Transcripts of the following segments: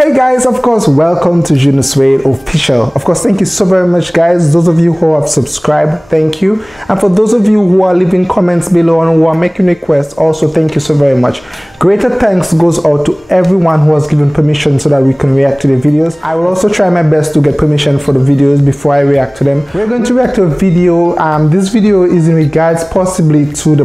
Hey guys, of course, welcome to suis official. Of course, thank you so very much, guys. Those of you who have subscribed, thank you. And for those of you who are leaving comments below and who are making requests, also thank you so very much. Greater thanks goes out to everyone who has given permission so that we can react to the videos. I will also try my best to get permission for the videos before I react to them. We're going to react to a video. Um, this video is in regards possibly to the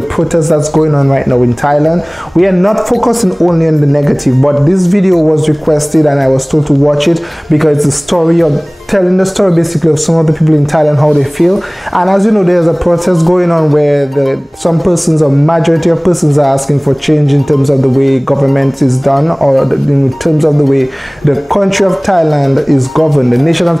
protest that's going on right now in Thailand. We are not focusing only on the negative, but this video was requested and I was told to watch it because it's a story of telling the story basically of some of the people in Thailand how they feel. And as you know there's a protest going on where the, some persons or majority of persons are asking for change in terms of the way government is done or the, in terms of the way the country of Thailand is governed the nation of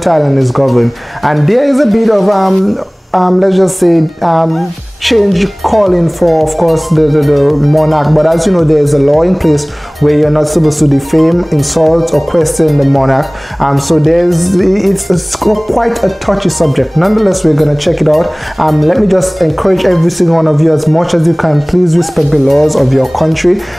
Thailand is governed. And there is a bit of um, um let's just say um change calling for of course the, the, the, monarch. But as you know there's a law in place where you're not supposed to defame insult or question the monarch. Um so there's it's, it's quite a touchy subject. Nonetheless we're gonna check it out. Um let me just encourage every single one of you as much as you can please respect the laws of your country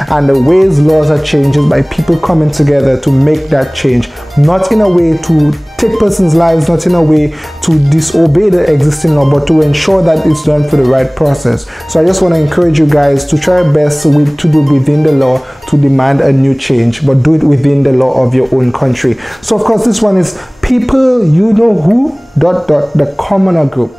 and the ways laws are changed by people coming together to make that change. Not in a way to take persons lives not in a way to disobey the existing law but to ensure that it's done for the right process. So I just want to encourage you guys to try your best with, to do within the law to demand a new change, but do it within the law of your own country. So of course, this one is people you know who dot dot the commoner group.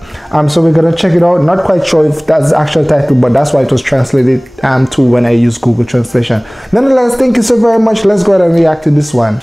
Um so we're gonna check it out. Not quite sure if that's the actual title but that's why it was translated um to when i use google translation. Nonetheless thank you so very much. Let's go ahead and react to this one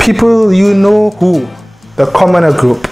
people you know who the commoner group.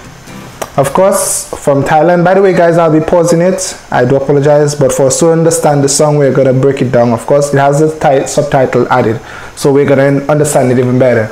Of course from Thailand. By the way guys I'll be pausing it. I do apologize but for us to understand the song we're gonna break it down. Of course it has a subtitle added so we're gonna understand it even better.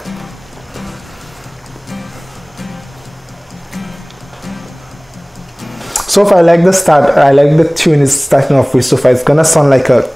So far I like the start I like the tune is starting off with. So far it's gonna sound like a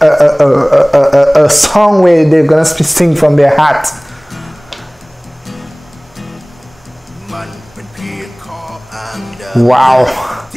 a, a, a, a, a song where they're gonna sing from their heart Wow.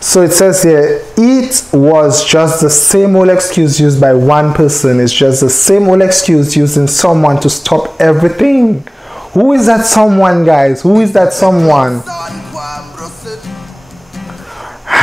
So it says here, it was just the same old excuse used by one person. It's just the same old excuse using someone to stop everything. Who is that someone, guys? Who is that someone?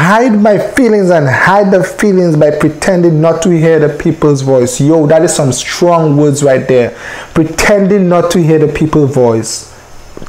hide my feelings and hide the feelings by pretending not to hear the people's voice. Yo, that is some strong words right there. Pretending not to hear the people's voice.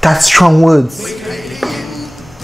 That's strong words.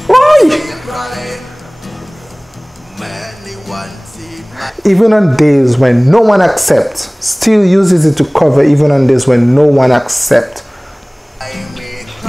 Why? Even on days when no one accepts, still uses it to cover even on days when no one accepts.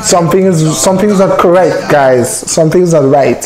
Something is something is not correct, guys. Something is not right.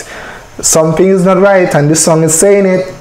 Something is not right, and this song is saying it.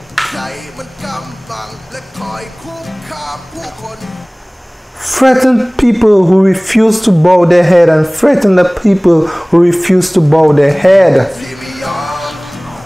Threaten people who refuse to bow their head and threaten the people who refuse to bow their head.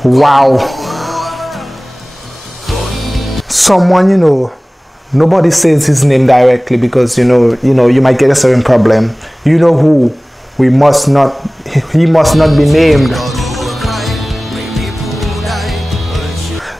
Wow. Someone, you know, nobody says his name directly because you know, you know, you might get a certain problem. You know who we must not he must not be named.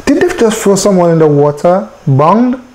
Did they just throw someone in the water? Bound?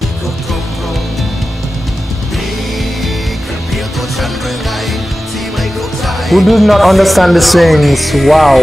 Who do not understand the swings. Wow.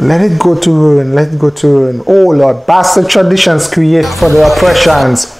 Let it go to ruin. Let it go to ruin. Oh Lord, bastard traditions create for the oppressions.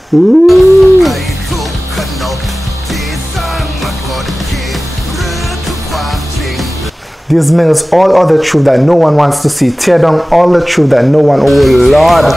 This means all other truth that no one wants to see. Tear down all the truth that no one. Oh Lord.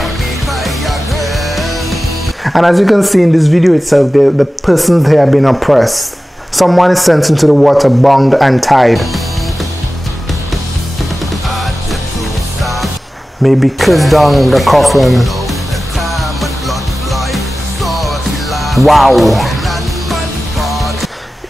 And as you can see in this video itself, the, the persons here have been oppressed. Someone is sent into the water, bound and tied. Maybe kissed down the coffin. Wow.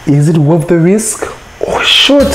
Is it worth the risk? Oh, shoot.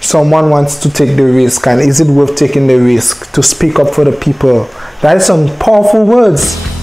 Someone wants to take the risk, and is it worth taking the risk to speak up for the people? That is some powerful words.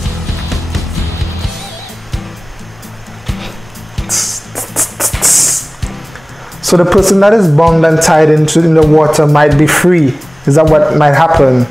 So the person that is bound and tied into in the water might be free. Is that what might happen?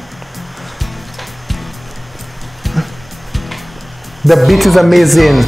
The beat is amazing.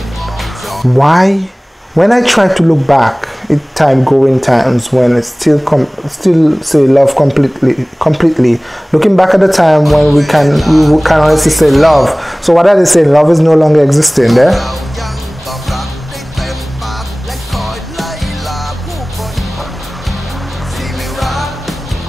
Why? When I try to look back, it time going times when it's still com- still say love completely completely. Looking back at the time when we can we can honestly say love. So what are they saying? Love is no longer existing there. Eh?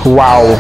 Wow.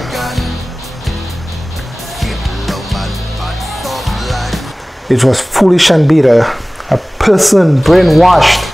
It was foolish and bitter. A person brainwashed.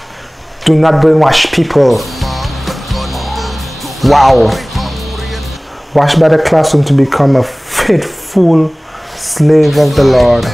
Do not brainwash people. Wow. Washed by the classroom to become a faithful slave of the Lord.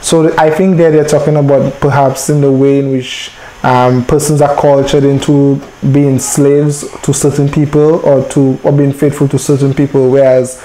So I think there they're talking about perhaps in the way in which um, persons are cultured into being slaves to certain people or to or being faithful to certain people whereas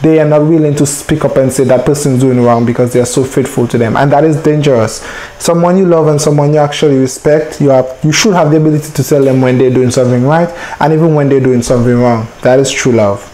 they are not willing to speak up and say that person is doing wrong because they are so faithful to them. And that is dangerous. Someone you love and someone you actually respect you have you should have the ability to tell them when they're doing something right and even when they're doing something wrong. That is true love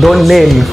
Don't name.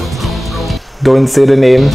Don't say the name.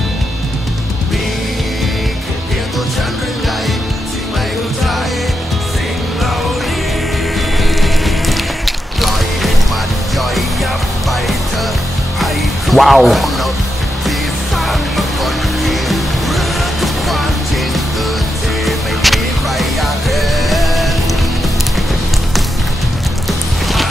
Wow.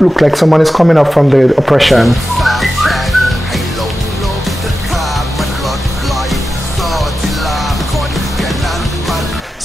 Look like someone is coming up from the oppression.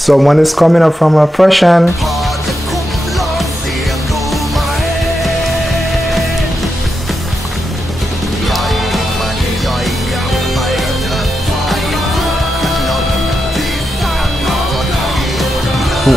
Someone is coming up from oppression.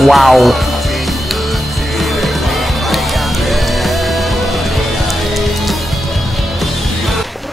Wow.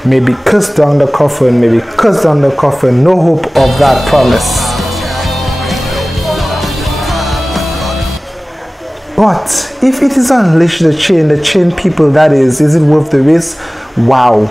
Maybe curse down the coffin, maybe curse down the coffin, no hope of that promise. But if it is unleash the chain, the chain people that is, is it worth the risk? Wow.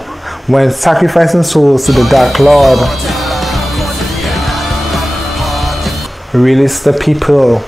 When sacrificing souls to the Dark Lord, release the people,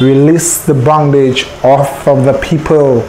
release the bondage off of the people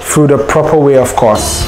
through the proper way, of course.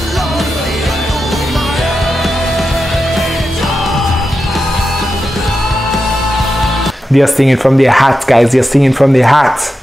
They are singing from their heart, guys. They are singing from their heart.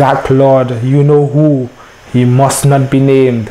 Dark Lord, you know who, he must not be named.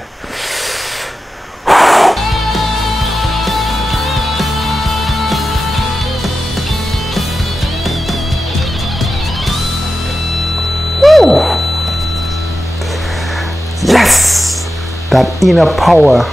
Yes! That inner power.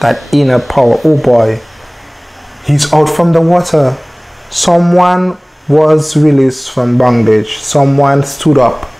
That inner power. Oh boy. He's out from the water. Someone was released from bondage. Someone stood up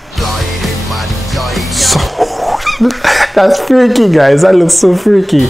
that's freaky, guys. That looks so freaky.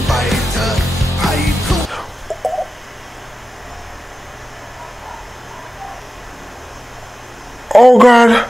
Oh God.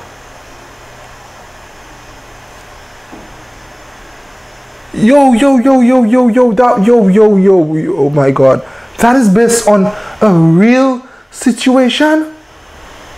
Yo, yo, yo, yo, yo, yo, that, yo, yo, yo, yo, oh my God. That is based on a real situation?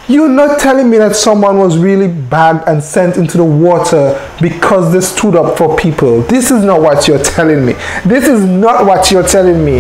You're not telling me that someone was really bagged and sent into the water because they stood up for people. This is not what you're telling me. This is not what you're telling me.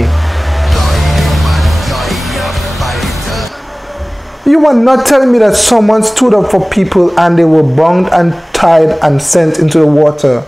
You are not telling me that someone stood up for people and they were bound and tied and sent into the water.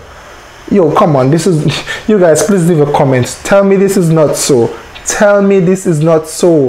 Yo, come on. This is you guys please leave a comment. Tell me this is not so. Tell me this is not so.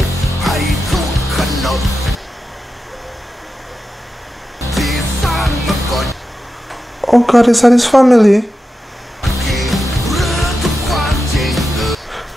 Oh God, is that his family?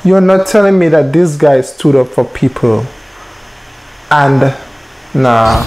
You're not telling me that this guy stood up for people and nah.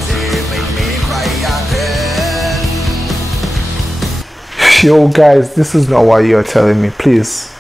Yo, guys, this is not what you're telling me. Please,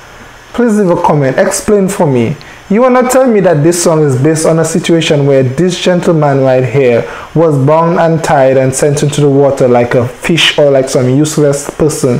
please leave a comment. Explain for me. You are not telling me that this song is based on a situation where this gentleman right here was bound and tied and sent into the water like a fish or like some useless person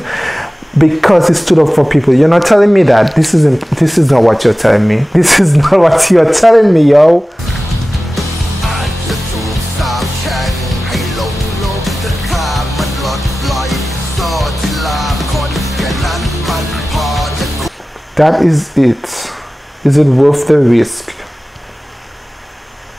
because he stood up for people. You're not telling me that. This isn't this is not what you're telling me. This is not what you're telling me, yo. That is it. Is it worth the risk?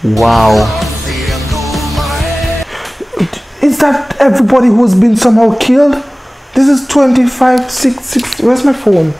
Wow. Is that everybody who's been somehow killed? This is 25, 6, 6 where's my phone?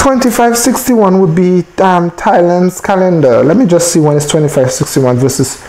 2561 would be um, Thailand's calendar. Let me just see when it's 2561 versus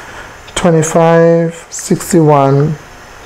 2561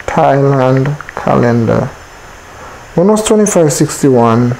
Thailand calendar. When was 2561?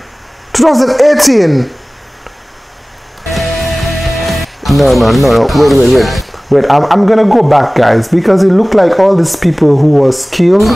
2018. No, no, no, no. Wait, wait, wait. Wait, I'm, I'm gonna go back, guys, because it looked like all these people who was killed.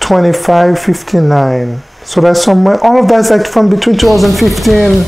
2559. So that's somewhere. All of that's like from between 2015.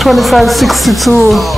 Twenty-five sixty-two.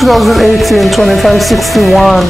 2018 2561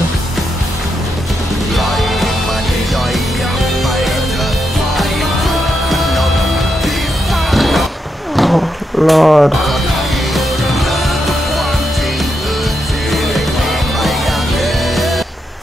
oh lord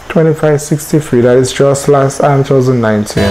Twenty-five sixty-three. That is just last um 2019.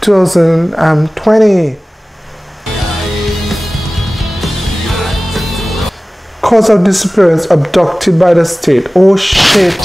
2020. Cause of disappearance abducted by the state. Oh shit.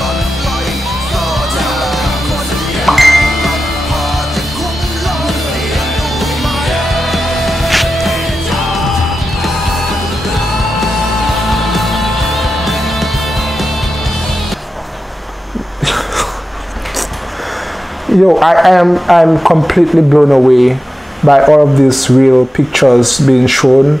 Yo, I am I'm completely blown away by all of these real pictures being shown.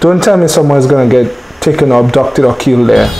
Don't tell me someone's gonna get taken or abducted or killed there.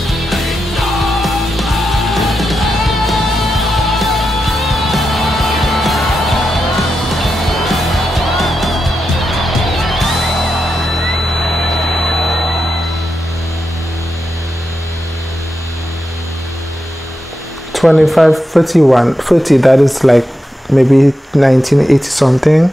Twenty-five, thirty-one, thirty. That is like maybe nineteen eighty something.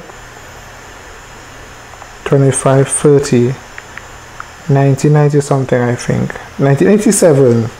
25 30 1990 something I think. 1987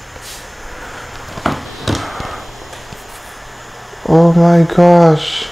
oh my gosh.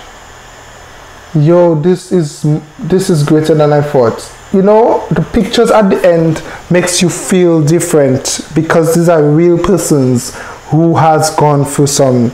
Yo this is this is greater than I thought. You know the pictures at the end makes you feel different because these are real persons who has gone through some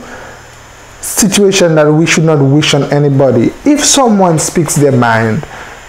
situation that we should not wish on anybody. If someone speaks their mind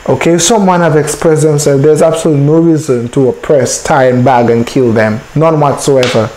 Okay, if someone have expressed themselves, there's absolutely no reason to oppress, tie and bag and kill them. None whatsoever.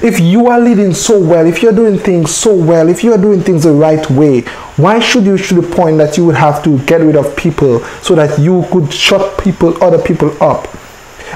If you are leading so well, if you're doing things so well, if you're doing things the right way, why should you to the point that you would have to get rid of people so that you could shut people, other people up?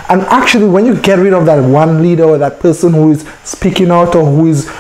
And actually, when you get rid of that one leader or that person who is speaking out or who is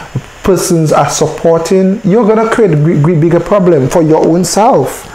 persons are supporting, you're gonna create a bigger problem for your own self.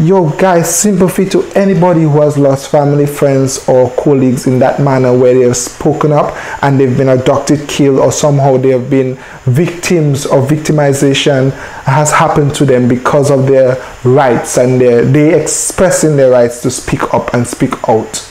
Yo, guys, sympathy to anybody who has lost family, friends, or colleagues in that manner where they have spoken up and they've been abducted, killed, or somehow they have been victims of victimization has happened to them because of their rights and their, they expressing their rights to speak up and speak out.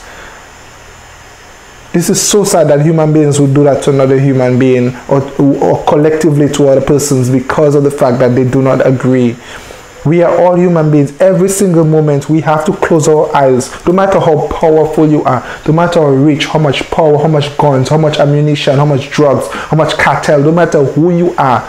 This is so sad that human beings would do that to another human being or, or collectively to other persons because of the fact that they do not agree we are all human beings. Every single moment we have to close our eyes. No matter how powerful you are, no matter how rich, how much power, how much guns, how much ammunition, how much drugs, how much cartel, no matter who you are,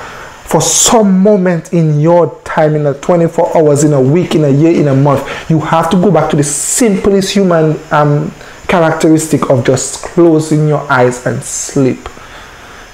for some moment in your time, in a 24 hours, in a week, in a year, in a month, you have to go back to the simplest human um, characteristic of just closing your eyes and sleep.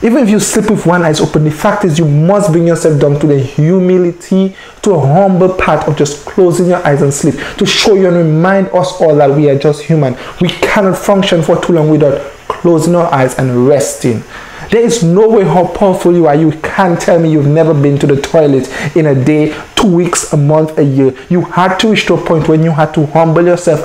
Even if you sleep with one eye open, the fact is you must bring yourself down to the humility, to a humble part of just closing your eyes and sleep, to show you and remind us all that we are just human. We cannot function for too long without closing our eyes and resting. There is no way how powerful you are. You can't tell me you've never been to the toilet in a day, two weeks, a month, a year. You had to reach to a point when you had to humble yourself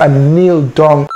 and kneel down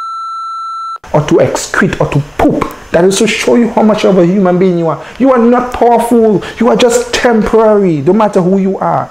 or to excrete or to poop that is to show you how much of a human being you are. You are not powerful. You are just temporary, no matter who you are.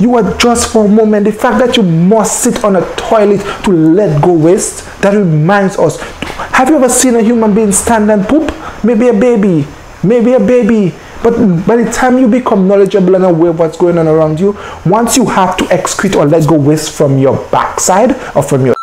You are just for a moment. The fact that you must sit on a toilet to let go waste, that reminds us. Have you ever seen a human being stand and poop? Maybe a baby. Maybe a baby. But by the time you become knowledgeable and aware of what's going on around you, once you have to excrete or let go waste from your backside or from your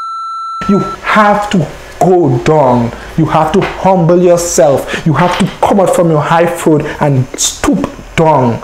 you have to go down. You have to humble yourself. You have to come out from your high food and stoop down.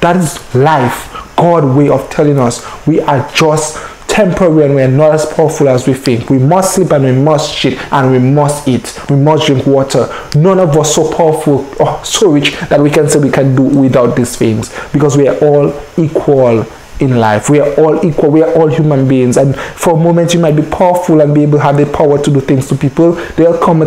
That is life. God way of telling us we are just temporary and we are not as powerful as we think. We must sleep and we must shit and we must eat. We must drink water. None of us so powerful or so rich that we can say we can do without these things because we are all equal in life. We are all equal. We are all human beings. And for a moment, you might be powerful and be able to have the power to do things to people. There'll come a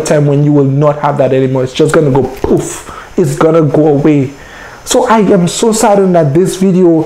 time when you will not have that anymore. It's just going to go poof. It's going to go away. So I am so saddened that this video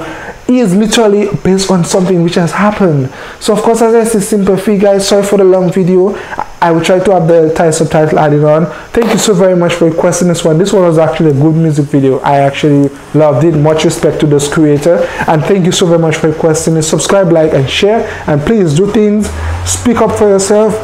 is literally based on something which has happened. So of course, as I say, simple fee guys, sorry for the long video. I will try to have the Thai subtitle added on. Thank you so very much for requesting this one. This one was actually a good music video. I actually loved it. Much respect to this creator. And thank you so very much for requesting it. Subscribe, like, and share. And please do things. Speak up for yourself.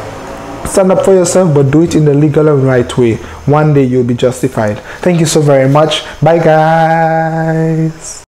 Stand up for yourself, but do it in the legal and right way. One day you'll be justified. Thank you so very much. Bye, guys.